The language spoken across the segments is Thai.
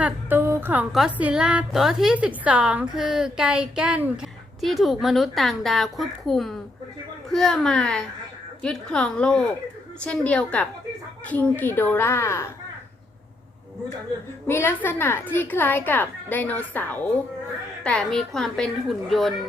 ศัตรูของก็อดซิลล่าตัวที่ 12 คือไกแกนที่ถูกมนุษย์ต่างดาวควบคุม เพื่อมายึดครองโลก เช่นเดียวกับคิงกิโดรามีลักษณะที่คล้ายกับไดโนเสาร์แต่มีความเป็นหุ่นยนต์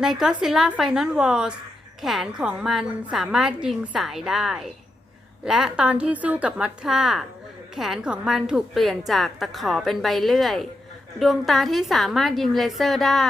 ใน Godzilla Final Wars แขนของมันสามารถยิงสายได้ และตอนที่สู้กับมัทธาแขนของมันถูกเปลี่ยนจากตะขอเป็นใบเลื่อย ดวงตาที่สามารถยิงเลเซอร์ได้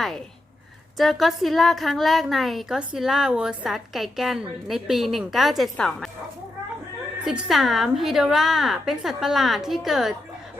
เจอก็ซิล่าครั้งแรกใน Godzilla vs. ไกแกนในปี 1972นะ 13. ฮิโดราเป็นสัตว์ประหลาดที่เกิด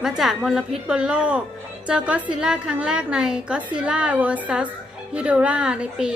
มาจากมลพิษบนโลก เจอก็ซิล่าครั้งแรกใน Godzilla vs. ฮิโดราในปี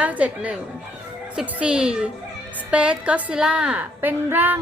1971 14. Space Godzilla เป็นร่าง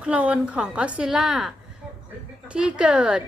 โคลนของก็ซิล่าที่เกิด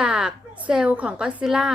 จากเซลล์ของก็ซิล่า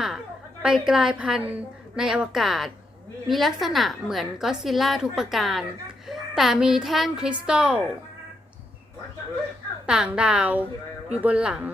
ไปกลายพันธุ์ในอวกาศ มีลักษณะเหมือนก็ซิล่าทุกประการ แต่มีแท่งคริสตัลต่างดาวอยู่บนหลัง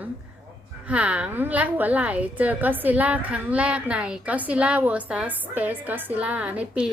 หางและหัวไหล่เจอก็ซิล่าครั้งแรกใน Godzilla vs Space Godzilla ในปี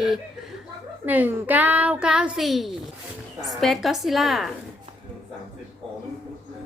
1994 Space Godzilla สามสิบของ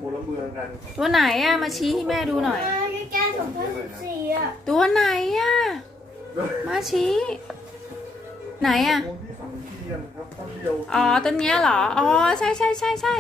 พลเมืองกันตัวไหนอะมาชี้ให้แม่ดูหน่อย แก้สองพันสิบสี่อะตัวไหนอะมาชี้ ไหนอะวงที่สองเทียนครับต้นเดียวอ๋อต้นเนี้ยเหรอ อ๋อ ใช่ใช่ใช่ใช่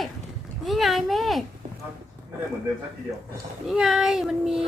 นี่ไงเมฆครับไม่ได้เหมือนเดิมสักทีเดียวนี่ไงมันมี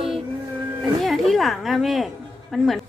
อันเนี้ยที่หลังอะเมฆมันเหมือน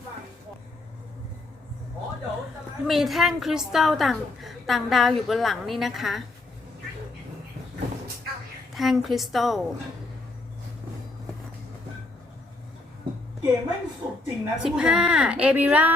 มีแท่งคริสตัลต่างต่างดาวอยู่บนหลังนี่นะคะ แท่งคริสตัลเกมแม่งสุดจริงนะ15เอบิรา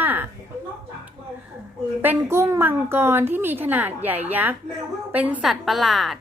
นอกจากเราส่งปืนเป็นกุ้งมังกรที่มีขนาดใหญ่ยักษ์เลเวลเป็นสัตว์ประหลาด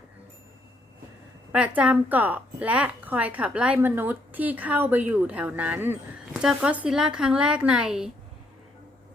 ประจำเกาะและคอยขับไล่มนุษย์ที่เข้าไปอยู่แถวนั้น เจอก็อดซิลล่าครั้งแรกใน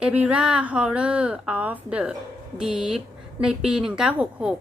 e b i r a Horror of the Deep ในปี 1966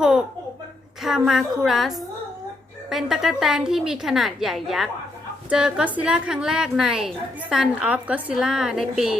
6. คามาคุรัส เป็นตะกะแตนที่มีขนาดใหญ่ยักษ์ เจอก็อดซิล่าครั้งแรกใน Son of Godzilla ในปี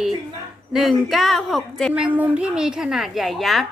1967 แมงมุมที่มีขนาดใหญ่ยักษ์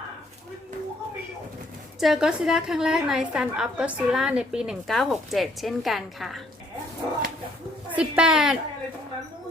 เจอก็อดซิล่าครั้งแรกใน Son of Godzilla ในปี 1967 เช่นกันค่ะ 18.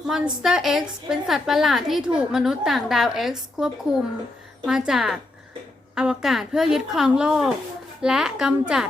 Monster X เป็นสัตว์ประหลาดที่ถูกมนุษย์ต่างดาว X ควบคุมมาจากอวกาศเพื่อยึดครองโลก และกำจัด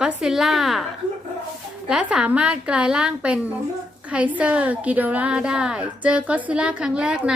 ก็ซิลล่า และสามารถกลายร่างเป็นไคเซอร์กิโดราได้ เจอก็ซิลล่าครั้งแรกใน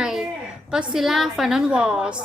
ก็ซิลล่าฟ i น a l Wars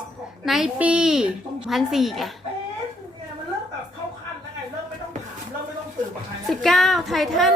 ในปี2004ไงเก้าไงเริ่มไม่ต้องถามเริ่มไม่ต้องสืบอะไรนะ19 ไททัน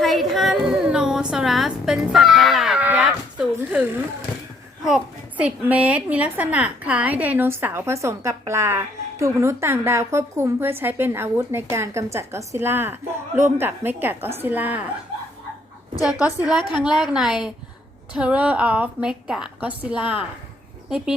ททันโนซอรัส เป็นสัตว์ประหลาดยักษ์สูงถึง 60 เมตร มีลักษณะคล้ายไดโนเสาร์ผสมกับปลา ถูกมนุษย์ต่างดาวควบคุมเพื่อใช้เป็นอาวุธในการกำจัดก็อดซิล่า ร่วมกับเมกะก็อดซิล่า เจอก็อดซิลล่าครั้งแรกใน Terror of Mega Godzilla ในปี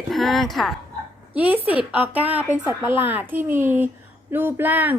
1975 ค่ะ 20 ออก้าเป็นสัตว์ประหลาดที่มีรูปร่าง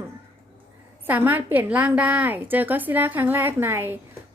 สามารถเปลี่ยนร่างได้ เจอก็ซิล่าครั้งแรกใน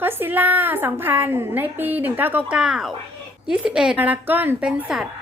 ก็ซิล่า 2000 ในปี 1999 21อารากอนเป็นสัตว์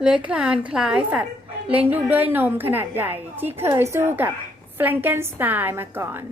เลื้อยคลานคล้ายสัตว์เลี้ยงลูกด้วยนมขนาดใหญ่ที่เคยสู้กับแฟรงเกนสไตน์มาก่อน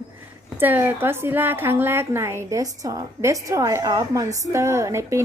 เจอก็ซิลล่าครั้งแรกใน Destroy, Destroy of Monster ในปี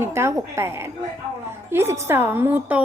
1968 22 มูโต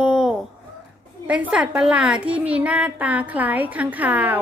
เป็นสัตว์ประหลาดที่มีหน้าตาคล้ายค้างคาว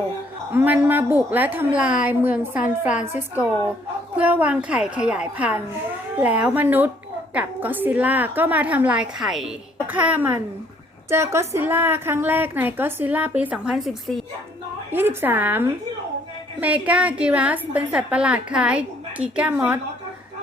มันมาบุกและทำลายเมืองซานฟรานซิสโก เพื่อวางไข่ขยายพันธุ์ แล้วมนุษย์กับก็อดซิลล่าก็มาทำลายไข่แล้วฆ่ามัน เจอก็อดซิลล่าครั้งแรกในก็อดซิลล่าปี 2014 23 เมกากิรัส เป็นสัตว์ประหลาดคล้ายกิกามอส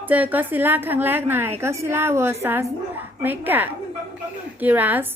เจอก็อดซิลล่าครั้งแรกในก็อดซิลล่า vs เมกากิรัส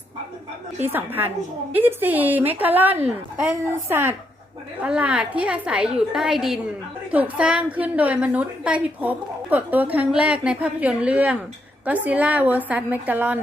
ปี 2024 เมกาลอน เป็นสัตว์ ประหลาดที่อาศัยอยู่ใต้ดิน ถูกสร้างขึ้นโดยมนุษย์ใต้พิภพ กดตัวครั้งแรกในภาพยนตร์เรื่อง Godzilla vs Megalon